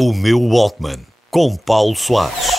O meu Walkman, com Paulo Soares.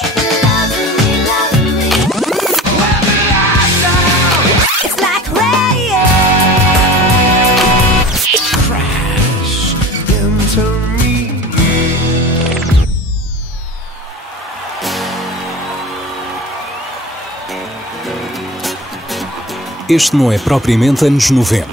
Este não é propriamente anos 90,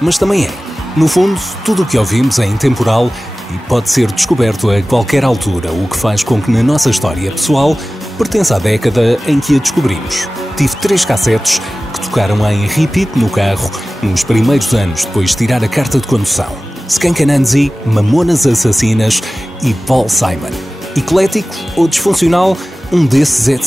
mas também é. No fundo, tudo o que ouvimos é intemporal e pode ser descoberto a qualquer altura, o que faz com que na nossa história pessoal pertença à década em que a descobrimos. Tive três cassetes que tocaram em repeat no carro nos primeiros anos depois de tirar a carta de condução. Skank Nancy, Mamonas Assassinas e Paul Simon. Eclético ou disfuncional, um desses é de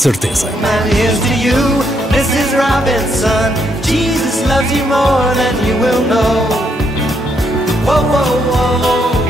certeza. Whoa, whoa, whoa.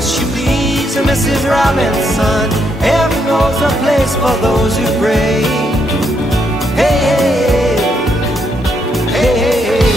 Bless you, please, Mrs. Robinson. Heaven knows a place for those who pray. Hey, hey, hey.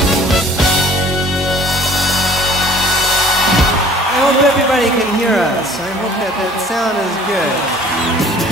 I hope everybody can hear us. I hope that that sound is good.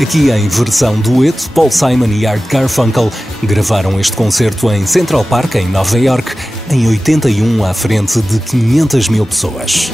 Aqui em versão dueto, Paul Simon e Art Garfunkel gravaram este concerto em Central Park, em Nova York, em 81, à frente de 500 mil pessoas.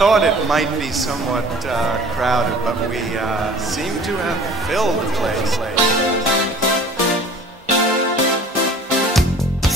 Thought it might be somewhat uh, crowded, but we uh, seem to have filled the place.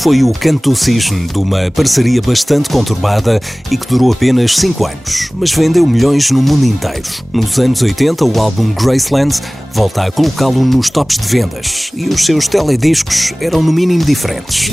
foi o Canto do Cisne, de uma parceria bastante conturbada e que durou apenas 5 anos, mas vendeu milhões no mundo inteiro. Nos anos 80, o álbum Graceland volta a colocá-lo nos tops de vendas e os seus telediscos eram no mínimo diferentes.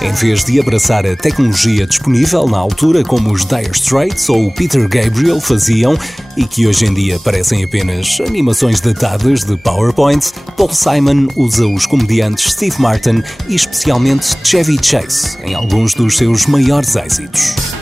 Em vez de abraçar a tecnologia disponível na altura, como os Dire Straits ou o Peter Gabriel faziam e que hoje em dia parecem apenas animações datadas de PowerPoint, Paul Simon usa os comediantes Steve Martin e especialmente Chevy Chase em alguns dos seus maiores êxitos.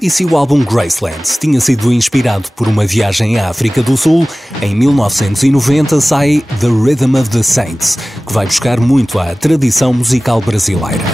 E se o álbum Graceland tinha sido inspirado por uma viagem à África do Sul, em 1990 sai The Rhythm of the Saints, que vai buscar muito à tradição musical brasileira.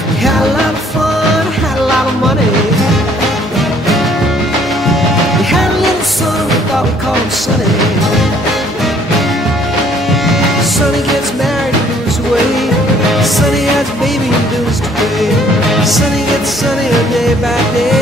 Sonny gets sunnier day by day.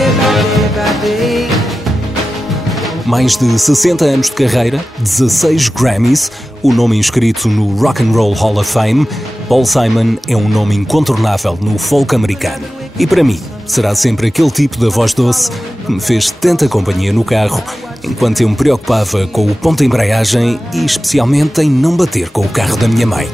Mais de 60 anos de carreira, 16 Grammys, o nome inscrito no Rock and Roll Hall of Fame, Paul Simon é um nome incontornável no folk americano. E para mim, será sempre aquele tipo da voz doce que me fez tanta companhia no carro, enquanto eu me preocupava com o ponto de embreagem e especialmente em não bater com o carro da minha mãe.